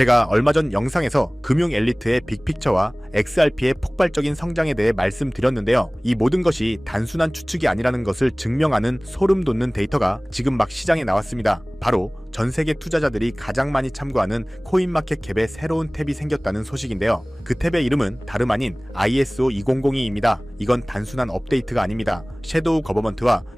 제가 얼마 전 영상에서 금융 엘리트의 빅픽처와 XRP의 폭발적인 성장에 대해 말씀드렸는데요. 이 모든 것이 단순한 추측이 아니라는 것을 증명하는 소름 돋는 데이터가 지금 막 시장에 나왔습니다. 바로 전 세계 투자자들이 가장 많이 참고하는 코인마켓 캡에 새로운 탭이 생겼다는 소식인데요. 그 탭의 이름은 다름 아닌 ISO 2002입니다. 이건 단순한 업데이트가 아닙니다. 섀도우 거버먼트와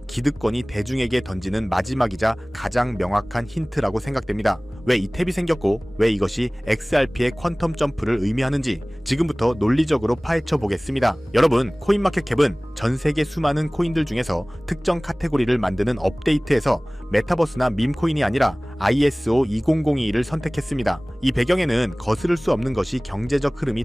기득권이 대중에게 던지는 마지막이자 가장 명확한 힌트라고 생각됩니다. 왜 이 탭이 생겼고 왜 이것이 XRP의 퀀텀 점프를 의미하는지 지금부터 논리적으로 파헤쳐 보겠습니다. 여러분, 코인마켓캡은 전 세계 수많은 코인들 중에서 특정 카테고리를 만드는 업데이트에서 메타버스나 밈코인 이 아니라 ISO 2002를 선택했습니다. 이 배경에는 거스를 수 없는 것이 경제적 흐름이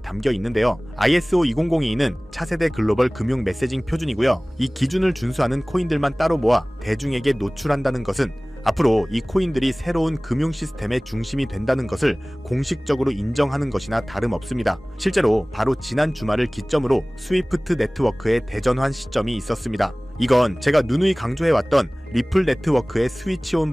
담겨 있는데요. ISO 2002는 차세대 글로벌 금융 메시징 표준이고요. 이 기준을 준수하는 코인들만 따로 모아 대중에게 노출한다는 것은 앞으로 이 코인들이 새로운 금융 시스템의 중심이 된다는 것을 공식적으로 인정하는 것이나 다름없습니다. 실제로 바로 지난 주말을 기점으로 스위프트 네트워크의 대전환 시점이 있었습니다. 이건 제가 누누이 강조해왔던 리플 네트워크의 스위치 온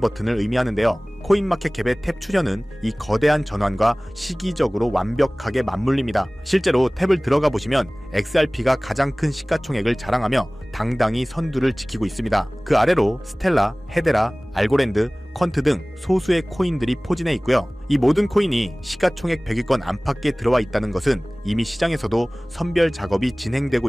버튼을 의미하는데요. 코인마켓캡의 탭 출현은 이 거대한 전환과 시기적으로 완벽하게 맞물립니다. 실제로 탭을 들어가 보시면 XRP가 가장 큰 시가총액을 자랑하며 당당히 선두를 지키고 있습니다. 그 아래로 스텔라, 헤데라, 알고랜드, 퀀트 등 소수의 코인들이 포진해 있고요. 이 모든 코인이 시가총액 100위권 안팎에 들어와 있다는 것은 이미 시장에서도 선별 작업이 진행되고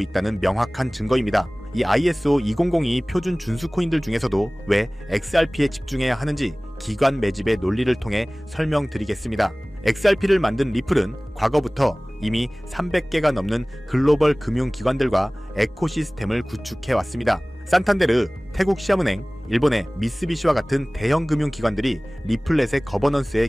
있다는 명확한 증거입니다. 이 ISO 2002 표준 준수 코인들 중에서도 왜 XRP에 집중해야 하는지 기관 매집의 논리를 통해 설명드리겠습니다. XRP를 만든 리플은 과거부터 이미 300개가 넘는 글로벌 금융기관들과 에코시스템을 구축해 왔습니다. 산탄데르, 태국 시아은행, 일본의 미쓰비시와 같은 대형 금융기관들이 리플렛의 거버넌스에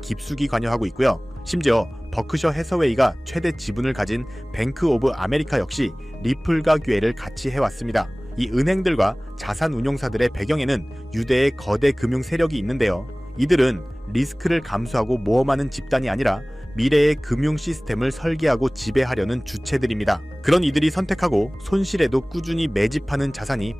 깊숙이 관여하고 있고요. 심지어 버크셔 해서웨이가 최대 지분을 가진 뱅크 오브 아메리카 역시 리플과 괴를 같이 해왔습니다. 이 은행들과 자산 운용사들의 배경에는 유대의 거대 금융 세력이 있는데요. 이들은 리스크를 감수하고 모험하는 집단이 아니라 미래의 금융 시스템을 설계하고 지배하려는 주체들입니다. 그런 이들이 선택하고 손실에도 꾸준히 매집하는 자산이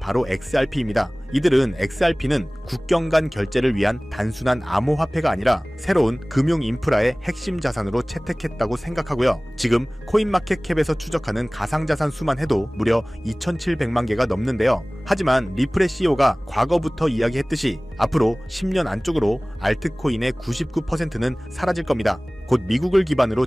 바로 XRP입니다. 이들은 XRP는 국경 간 결제를 위한 단순한 암호화폐가 아니라 새로운 금융 인프라의 핵심 자산으로 채택했다고 생각하고요. 지금 코인마켓캡에서 추적하는 가상자산 수만 해도 무려 2,700만 개가 넘는데요. 하지만 리플의 CEO가 과거부터 이야기했듯이 앞으로 10년 안쪽으로 알트코인의 99%는 사라질 겁니다. 곧 미국을 기반으로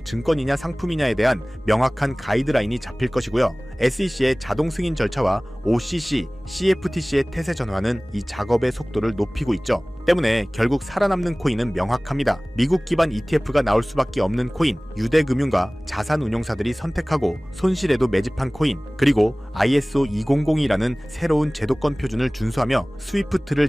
증권이냐 상품이냐에 대한 명확한 가이드라인이 잡힐 것이고요. SEC의 자동 승인 절차와 OCC, CFTC의 태세 전환은 이 작업의 속도를 높이고 있죠. 때문에 결국 살아남는 코인은 명확합니다. 미국 기반 ETF가 나올 수밖에 없는 코인, 유대금융과 자산 운용사들이 선택하고 손실에도 매집한 코인, 그리고 ISO 2002라는 새로운 제도권 표준을 준수하며 스위프트를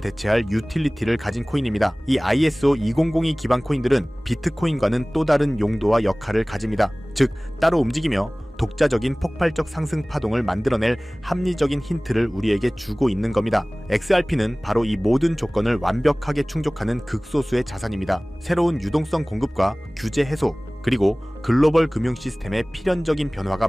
대체할 유틸리티를 가진 코인입니다. 이 ISO 2002 기반 코인들은 비트코인과는 또 다른 용도와 역할을 가집니다. 즉, 따로 움직이며 독자적인 폭발적 상승 파동을 만들어낼 합리적인 힌트를 우리에게 주고 있는 겁니다. XRP는 바로 이 모든 조건을 완벽하게 충족하는 극소수의 자산입니다. 새로운 유동성 공급과 규제 해소, 그리고 글로벌 금융 시스템의 필연적인 변화가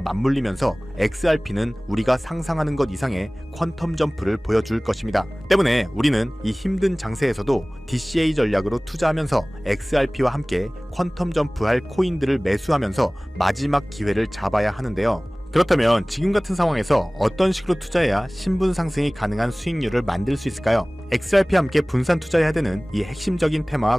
맞물리면서 XRP는 우리가 상상하는 것 이상의 퀀텀 점프를 보여줄 것입니다. 때문에 우리는 이 힘든 장세에서도 DCA 전략으로 투자하면서 XRP와 함께 퀀텀 점프할 코인들을 매수하면서 마지막 기회를 잡아야 하는데요. 그렇다면 지금 같은 상황에서 어떤 식으로 투자해야 신분 상승이 가능한 수익률을 만들 수 있을까요? XRP와 함께 분산 투자해야 되는 이 핵심적인 테마와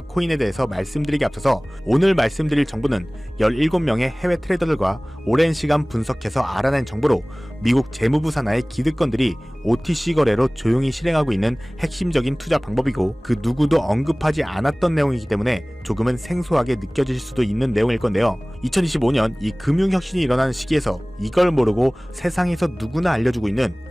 코인에 대해서 말씀드리기 앞서서 오늘 말씀드릴 정보는 17명의 해외 트레이더들과 오랜 시간 분석해서 알아낸 정보로 미국 재무부 산하의 기득권들이 OTC 거래로 조용히 실행하고 있는 핵심적인 투자 방법이고 그 누구도 언급하지 않았던 내용이기 때문에 조금은 생소하게 느껴질 수도 있는 내용일 건데요. 2025년 이 금융혁신이 일어나는 시기에서 이걸 모르고 세상에서 누구나 알려주고 있는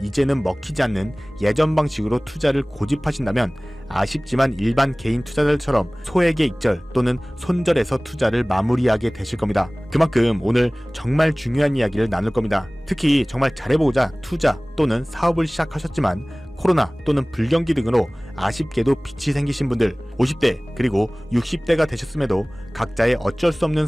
이제는 먹히지 않는 예전 방식으로 투자를 고집하신다면 아쉽지만 일반 개인 투자자들처럼 소액의 익절 또는 손절해서 투자를 마무리하게 되실 겁니다. 그만큼 오늘 정말 중요한 이야기를 나눌 겁니다. 특히 정말 잘해보고자 투자 또는 사업을 시작하셨지만 코로나 또는 불경기 등으로 아쉽게도 빚이 생기신 분들 50대 그리고 60대가 되셨음에도 각자의 어쩔 수 없는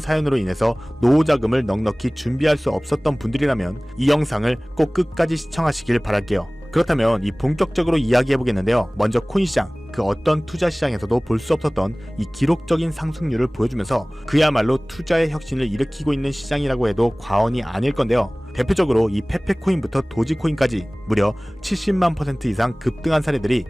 사연으로 인해서 노후 자금을 넉넉히 준비할 수 없었던 분들이라면 이 영상을 꼭 끝까지 시청하시길 바랄게요. 그렇다면 이 본격적으로 이야기해 보겠는데요. 먼저 코인 시장 그 어떤 투자 시장에서도 볼 수 없었던 이 기록적인 상승률을 보여주면서 그야말로 투자의 혁신을 일으키고 있는 시장이라고 해도 과언이 아닐 건데요. 대표적으로 이 페페코인부터 도지코인까지 무려 70만 퍼센트 이상 급등한 사례들이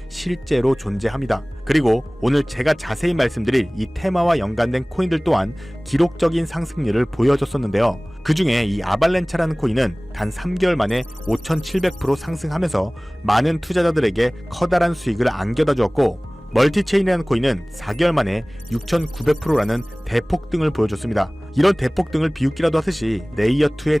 실제로 존재합니다. 그리고 오늘 제가 자세히 말씀드릴 이 테마와 연관된 코인들 또한 기록적인 상승률을 보여줬었는데요. 그 중에 이 아발렌차라는 코인은 단 3개월 만에 5,700% 상승하면서 많은 투자자들에게 커다란 수익을 안겨다 주었고 멀티체인이라는 코인은 4개월 만에 6,900%라는 대폭등을 보여줬습니다. 이런 대폭등을 비웃기라도 하듯이 레이어2의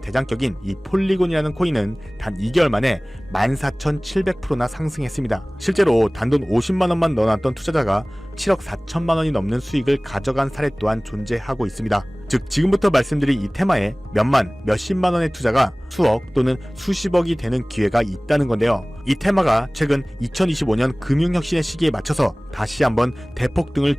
대장격인 이 폴리곤이라는 코인은 단 2개월 만에 14,700%나 상승했습니다. 실제로 단돈 50만원만 넣어놨던 투자자가 7억 4천만원이 넘는 수익을 가져간 사례 또한 존재하고 있습니다. 즉 지금부터 말씀드린 이 테마에 몇만, 몇십만 원의 투자가 수억 또는 수십억이 되는 기회가 있다는 건데요. 이 테마가 최근 2025년 금융혁신의 시기에 맞춰서 다시 한번 대폭등을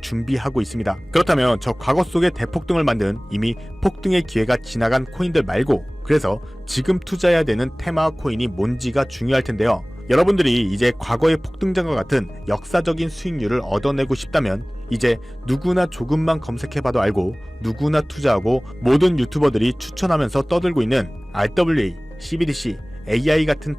준비하고 있습니다. 그렇다면 저 과거 속의 대폭등을 만든 이미 폭등의 기회가 지나간 코인들 말고 그래서 지금 투자해야 되는 테마 코인이 뭔지가 중요할 텐데요. 여러분들이 이제 과거의 폭등장과 같은 역사적인 수익률을 얻어내고 싶다면 이제 누구나 조금만 검색해봐도 알고 누구나 투자하고 모든 유튜버들이 추천하면서 떠들고 있는 RWA, CBDC, AI 같은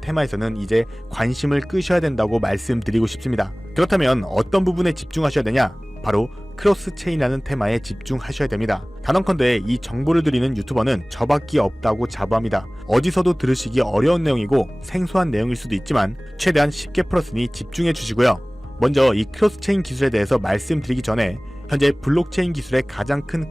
테마에서는 이제 관심을 끄셔야 된다고 말씀드리고 싶습니다. 그렇다면 어떤 부분에 집중하셔야 되냐? 바로 크로스체인이라는 테마에 집중하셔야 됩니다. 단언컨대 이 정보를 드리는 유튜버는 저밖에 없다고 자부합니다. 어디서도 들으시기 어려운 내용이고 생소한 내용일 수도 있지만 최대한 쉽게 풀었으니 집중해 주시고요. 먼저 이 크로스체인 기술에 대해서 말씀드리기 전에 현재 블록체인 기술의 가장 큰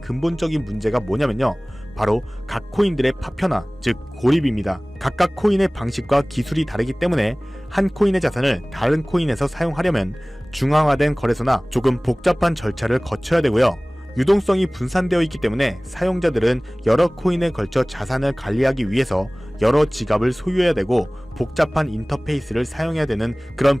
근본적인 문제가 뭐냐면요. 바로 각 코인들의 파편화, 즉 고립입니다. 각각 코인의 방식과 기술이 다르기 때문에 한 코인의 자산을 다른 코인에서 사용하려면 중앙화된 거래소나 조금 복잡한 절차를 거쳐야 되고요. 유동성이 분산되어 있기 때문에 사용자들은 여러 코인에 걸쳐 자산을 관리하기 위해서 여러 지갑을 소유해야 되고 복잡한 인터페이스를 사용해야 되는 그런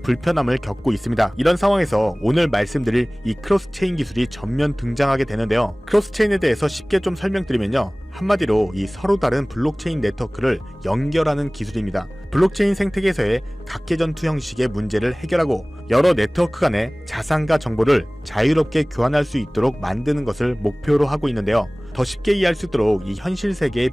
불편함을 겪고 있습니다. 이런 상황에서 오늘 말씀드릴 이 크로스체인 기술이 전면 등장하게 되는데요. 크로스체인에 대해서 쉽게 좀 설명드리면요. 한마디로 이 서로 다른 블록체인 네트워크를 연결하는 기술입니다. 블록체인 생태계에서의 각계전투 형식의 문제를 해결하고 여러 네트워크 간의 자산과 정보를 자유롭게 교환할 수 있도록 만드는 것을 목표로 하고 있는데요. 더 쉽게 이해할 수 있도록 이 현실 세계에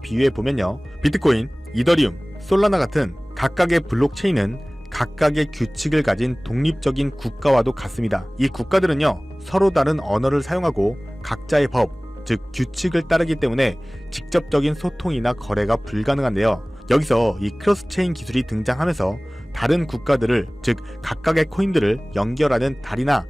비유해 보면요. 비트코인, 이더리움, 솔라나 같은 각각의 블록체인은 각각의 규칙을 가진 독립적인 국가와도 같습니다. 이 국가들은요, 서로 다른 언어를 사용하고 각자의 법, 즉 규칙을 따르기 때문에 직접적인 소통이나 거래가 불가능한데요. 여기서 이 크로스체인 기술이 등장하면서 다른 국가들을, 즉 각각의 코인들을 연결하는 다리나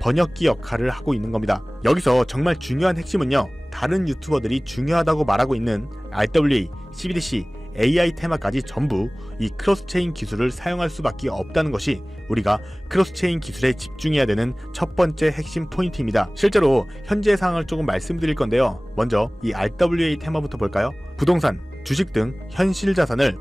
번역기 역할을 하고 있는 겁니다. 여기서 정말 중요한 핵심은요. 다른 유튜버들이 중요하다고 말하고 있는 RWA, CBDC, AI 테마까지 전부 이 크로스체인 기술을 사용할 수밖에 없다는 것이 우리가 크로스체인 기술에 집중해야 되는 첫 번째 핵심 포인트입니다. 실제로 현재 상황을 조금 말씀드릴 건데요. 먼저 이 RWA 테마부터 볼까요? 부동산, 주식 등 현실 자산을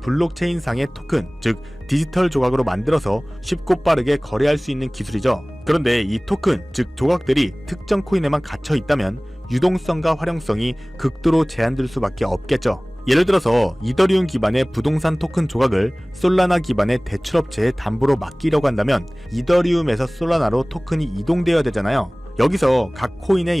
블록체인 상의 토큰, 즉 디지털 조각으로 만들어서 쉽고 빠르게 거래할 수 있는 기술이죠. 그런데 이 토큰, 즉 조각들이 특정 코인에만 갇혀 있다면 유동성과 활용성이 극도로 제한될 수밖에 없겠죠. 예를 들어서 이더리움 기반의 부동산 토큰 조각을 솔라나 기반의 대출업체에 담보로 맡기려고 한다면 이더리움에서 솔라나로 토큰이 이동되어야 되잖아요. 여기서 각 코인의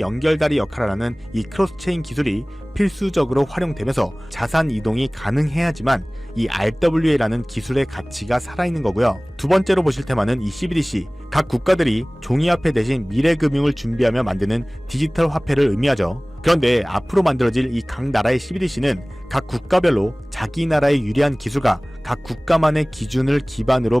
연결다리 역할을 하는 이 크로스체인 기술이 필수적으로 활용되면서 자산 이동이 가능해야지만 이 RWA라는 기술의 가치가 살아있는 거고요. 두 번째로 보실 테마는 이 CBDC. 각 국가들이 종이화폐 대신 미래금융을 준비하며 만드는 디지털 화폐를 의미하죠. 그런데 앞으로 만들어질 이 각 나라의 CBDC는 각 국가별로 자기 나라의 유리한 기술과 각 국가만의 기준을 기반으로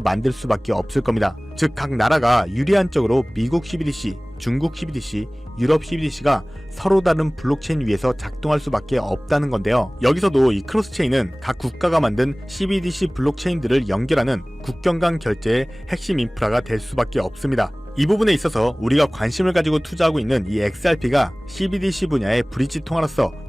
만들 수밖에 없을 겁니다. 즉 각 나라가 유리한 쪽으로 미국 CBDC, 중국 CBDC, 유럽 CBDC가 서로 다른 블록체인 위에서 작동할 수밖에 없다는 건데요. 여기서도 이 크로스체인은 각 국가가 만든 CBDC 블록체인들을 연결하는 국경 간 결제의 핵심 인프라가 될 수밖에 없습니다. 이 부분에 있어서 우리가 관심을 가지고 투자하고 있는 이 XRP가 CBDC 분야의 브릿지 통화로서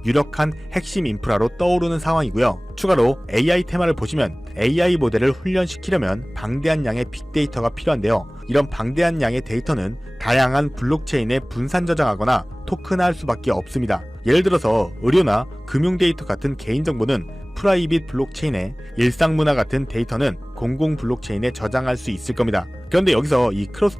유력한 핵심 인프라로 떠오르는 상황이고요. 추가로 AI 테마를 보시면 AI 모델을 훈련시키려면 방대한 양의 빅데이터가 필요한데요. 이런 방대한 양의 데이터는 다양한 블록체인에 분산 저장하거나 토큰화할 수밖에 없습니다. 예를 들어서 의료나 금융 데이터 같은 개인정보는 프라이빗 블록체인의 일상 문화 같은 데이터는 공공 블록체인에 저장할 수 있을 겁니다. 그런데 여기서 이 크로스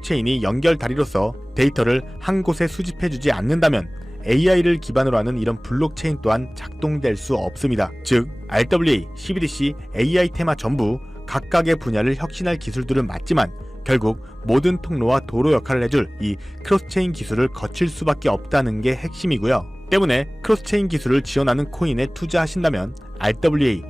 체인이 연결 다리로서 데이터를 한 곳에 수집해주지 않는다면 AI를 기반으로 하는 이런 블록체인 또한 작동될 수 없습니다. 즉, RWA, CBDC, AI 테마 전부 각각의 분야를 혁신할 기술들은 맞지만 결국 모든 통로와 도로 역할을 해줄 이 크로스체인 기술을 거칠 수밖에 없다는 게 핵심이고요. 때문에 크로스체인 기술을 지원하는 코인에 투자하신다면 RWA,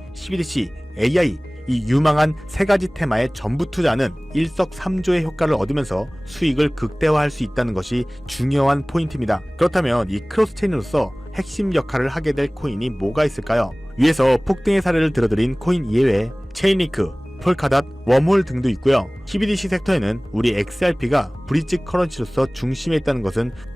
CBDC, AI 이 유망한 세 가지 테마에 전부 투자는 일석삼조의 효과를 얻으면서 수익을 극대화할 수 있다는 것이 중요한 포인트입니다. 그렇다면 이 크로스체인으로서 핵심 역할을 하게 될 코인이 뭐가 있을까요? 위에서 폭등의 사례를 들어드린 코인 이외에 체인리크, 폴카닷, 웜홀 등도 있고요. CBDC 섹터에는 우리 XRP가 브릿지 커런시로서 중심에 있다는 것은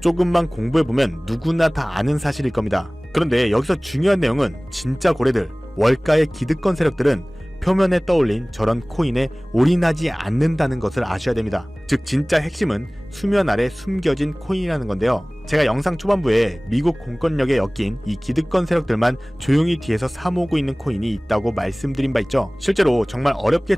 조금만 공부해보면 누구나 다 아는 사실일 겁니다. 그런데 여기서 중요한 내용은 진짜 고래들, 월가의 기득권 세력들은 표면에 떠올린 저런 코인에 올인하지 않는다는 것을 아셔야 됩니다. 즉 진짜 핵심은 수면 아래 숨겨진 코인이라는 건데요. 제가 영상 초반부에 미국 공권력에 엮인 이 기득권 세력들만 조용히 뒤에서 사모으고 있는 코인이 있다고 말씀드린 바 있죠. 실제로 정말 어렵게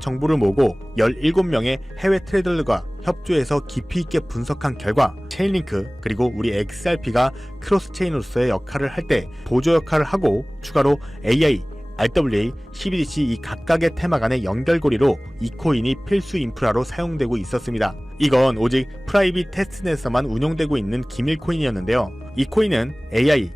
정보를 모으고 17명의 해외 트레이더들과 협조해서 깊이 있게 분석한 결과 체인링크 그리고 우리 XRP가 크로스 체인으로서의 역할을 할 때 보조 역할을 하고 추가로 AI RWA, CBDC 이 각각의 테마 간의 연결고리로 이 코인이 필수 인프라로 사용되고 있었습니다. 이건 오직 프라이빗 테스트넷에서만 운용되고 있는 기밀 코인이었는데요. 이 코인은 AI,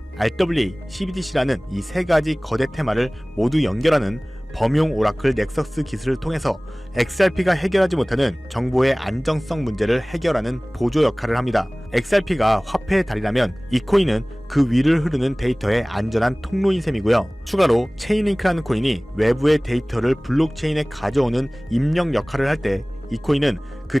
RWA, CBDC라는 이 세 가지 거대 테마를 모두 연결하는 범용 오라클 넥서스 기술을 통해서 XRP가 해결하지 못하는 정보의 안정성 문제를 해결하는 보조 역할을 합니다. XRP가 화폐의 달이라면 이 코인은 그 위를 흐르는 데이터의 안전한 통로인 셈이고요. 추가로 체인링크라는 코인이 외부의 데이터를 블록체인에 가져오는 입력 역할을 할 때 이 코인은 그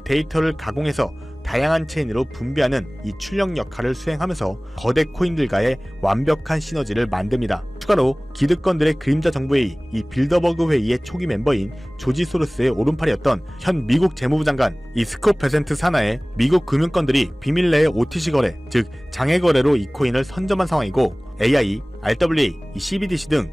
데이터를 가공해서 다양한 체인으로 분배하는 이 출력 역할을 수행하면서 거대 코인들과의 완벽한 시너지를 만듭니다. 추가로 기득권들의 그림자 정부회의, 이 빌더버그 회의의 초기 멤버인 조지 소로스의 오른팔이었던 현 미국 재무부 장관 이 스콧 베센트 산하의 미국 금융권들이 비밀 내의 OTC 거래, 즉 장애 거래로 이 코인을 선점한 상황이고 AI, RWA, 이 CBDC 등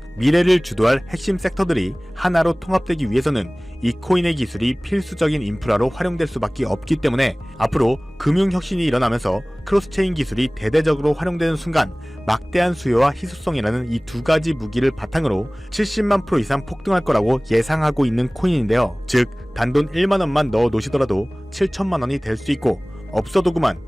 미래를 주도할 핵심 섹터들이 하나로 통합되기 위해서는 이 코인의 기술이 필수적인 인프라로 활용될 수밖에 없기 때문에 앞으로 금융 혁신이 일어나면서 크로스체인 기술이 대대적으로 활용되는 순간 막대한 수요와 희소성이라는 이 두 가지 무기를 바탕으로 70만 프로 이상 폭등할 거라고 예상하고 있는 코인인데요. 즉 단돈 1만 원만 넣어 놓으시더라도 7천만 원이 될 수 있고 없어도 그만,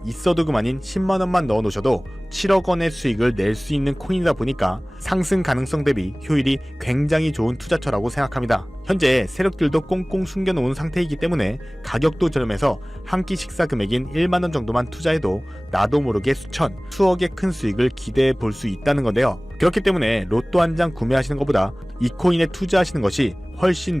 있어도 그만인 10만 원만 넣어 놓으셔도 7억 원의 수익을 낼 수 있는 코인이다 보니까 상승 가능성 대비 효율이 굉장히 좋은 투자처라고 생각합니다. 현재 세력들도 꽁꽁 숨겨놓은 상태이기 때문에 가격도 저렴해서 한 끼 식사 금액인 1만 원 정도만 투자해도 나도 모르게 수천, 수억의 큰 수익을 기대해 볼 수 있다는 건데요. 그렇기 때문에 로또 한 장 구매하시는 것보다 이 코인에 투자하시는 것이 훨씬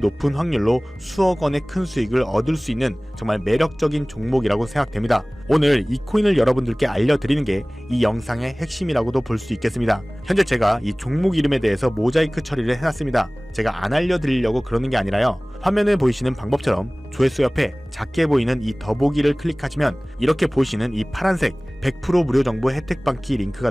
높은 확률로 수억 원의 큰 수익을 얻을 수 있는 정말 매력적인 종목이라고 생각됩니다. 오늘 이 코인을 여러분들께 알려드리는 게 이 영상의 핵심이라고도 볼 수 있겠습니다. 현재 제가 이 종목 이름에 대해서 모자이크 처리를 해놨습니다. 제가 안 알려드리려고 그러는 게 아니라요. 화면에 보이시는 방법처럼 조회수 옆에 작게 보이는 이 더보기를 클릭하시면 이렇게 보이시는 이 파란색 100% 무료 정보 혜택 받기 링크가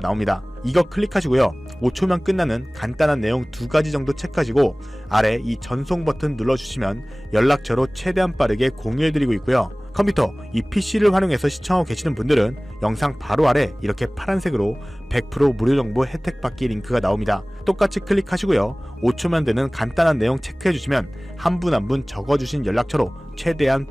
나옵니다. 이거 클릭하시고요. 5초면 끝나는 간단한 내용 두 가지 정도 체크하시고 아래 이 전송 버튼 눌러주시면 연락처로 최대한 빠르게 공유해드리고 있고요. 컴퓨터, 이 PC를 활용해서 시청하고 계시는 분들은 영상 바로 아래 이렇게 파란색으로 100% 무료 정보 혜택 받기 링크가 나옵니다. 똑같이 클릭하시고요. 5초면 되는 간단한 내용 체크해 주시면 한분 한분 적어주신 연락처로 최대한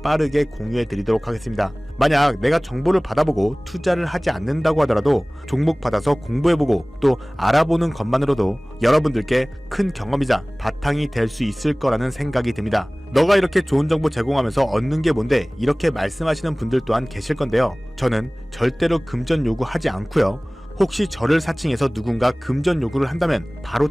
빠르게 공유해 드리도록 하겠습니다. 만약 내가 정보를 받아보고 투자를 하지 않는다고 하더라도 종목 받아서 공부해보고 또 알아보는 것만으로도 여러분들께 큰 경험이자 바탕이 될 수 있을 거라는 생각이 듭니다. 너가 이렇게 좋은 정보 제공하면서 얻는 게 뭔데 이렇게 말씀하시는 분들 또한 계실 건데요. 저는 절대로 금전 요구하지 않고요. 혹시 저를 사칭해서 누군가 금전 요구를 한다면 바로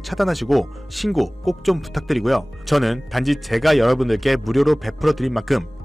차단하시고 신고 꼭 좀 부탁드리고요. 저는 단지 제가 여러분들께 무료로 베풀어 드린 만큼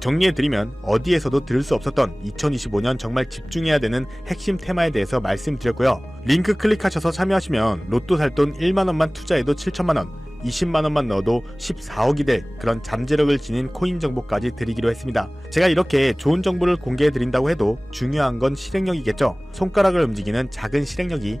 정리해드리면 어디에서도 들을 수 없었던 2025년 정말 집중해야 되는 핵심 테마에 대해서 말씀드렸고요. 링크 클릭하셔서 참여하시면 로또 살 돈 1만원만 투자해도 7천만원, 20만원만 넣어도 14억이 될 그런 잠재력을 지닌 코인 정보까지 드리기로 했습니다. 제가 이렇게 좋은 정보를 공개해 드린다고 해도 중요한 건 실행력이겠죠. 손가락을 움직이는 작은 실행력이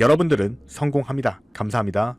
여러분들은 성공합니다. 감사합니다.